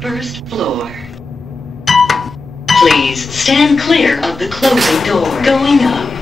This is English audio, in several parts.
First floor. Please stand clear of the closing door. Going up.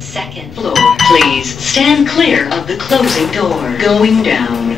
Second floor. Please stand clear of the closing door. Going down.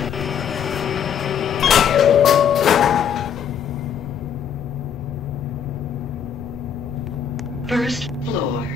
First floor.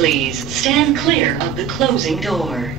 Please stand clear of the closing door.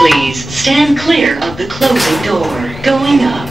Please stand clear of the closing door. Going up.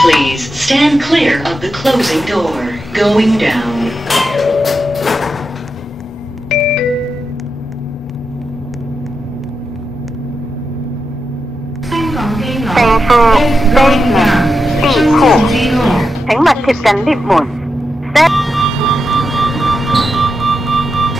Please stand clear of the closing door. Going down. Điệp mồn Set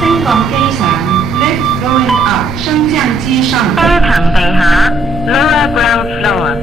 升降机上，lift going up。升降机上，三层地下，lower ground floor。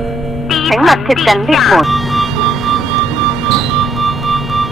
请勿贴近门。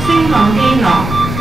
升降机落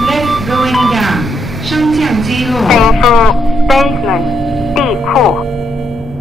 ，lift going down。升降机落，地库，basement。地库，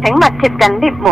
请勿贴近门。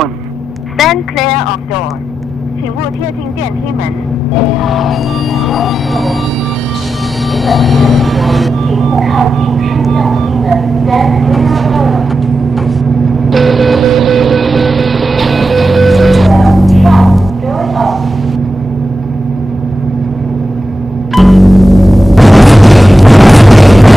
Stand clear of door，。请勿贴近电梯门。请勿靠近。First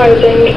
closing.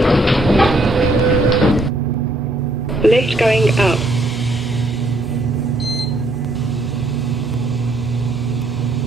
Lift going up.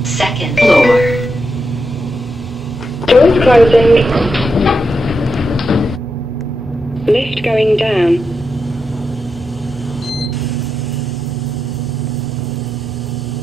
Second floor. Doors closing. Lift going down.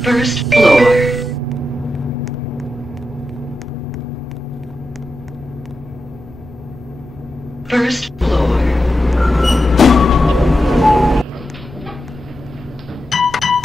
First floor. First floor.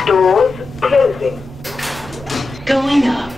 Doors closing Going up.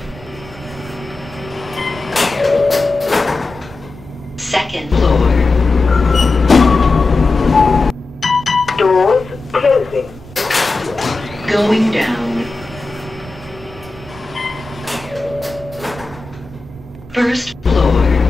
Second floor. Doors closing Going down. First floor.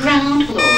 Ground floor.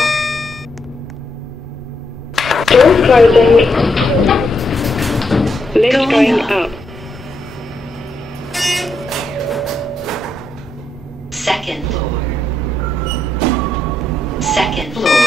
Doors closing. Lift Going up. Second floor. Second floor.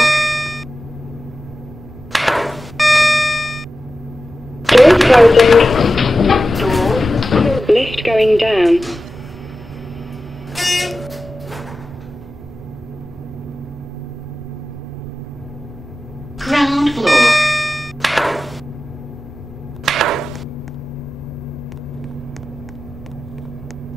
Doors closing. Lift going down. Ground floor.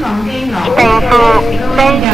第四层店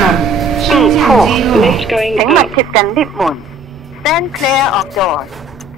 铺，请勿接近立门。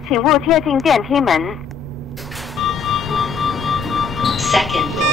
请勿接近电梯门。Second floor.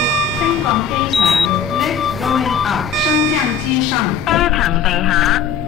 升降机上。二层地下。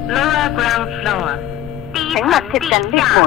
Lower ground floor. 请勿接近立门。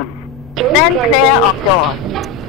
Stand clear of doors.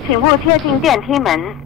请勿接近电梯门。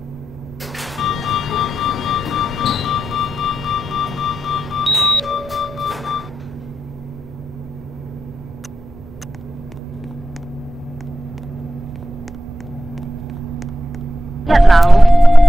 一楼，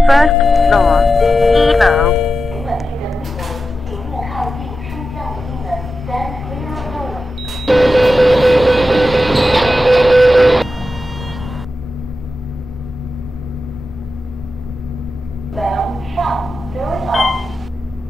first floor，一楼。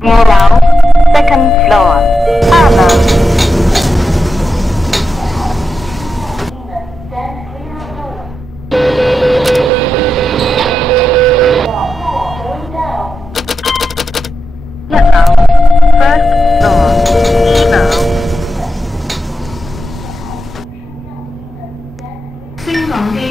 二楼，second floor，二楼。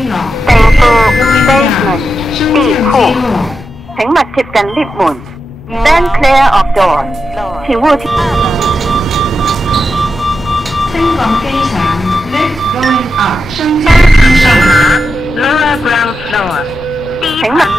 Tempo basement B khu Thánh mặt thiệp cắn lịp mùn Stand clear of door Chỉ vô thị Sinh vọng cây sản Lift going up Sân giác sinh sản Lower ground floor Thánh mặt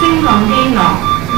Sinh vọng cây nọ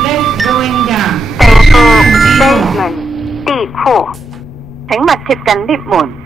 Lift going down Tempo basement B khu Thánh mặt thiệp cắn lịp mùn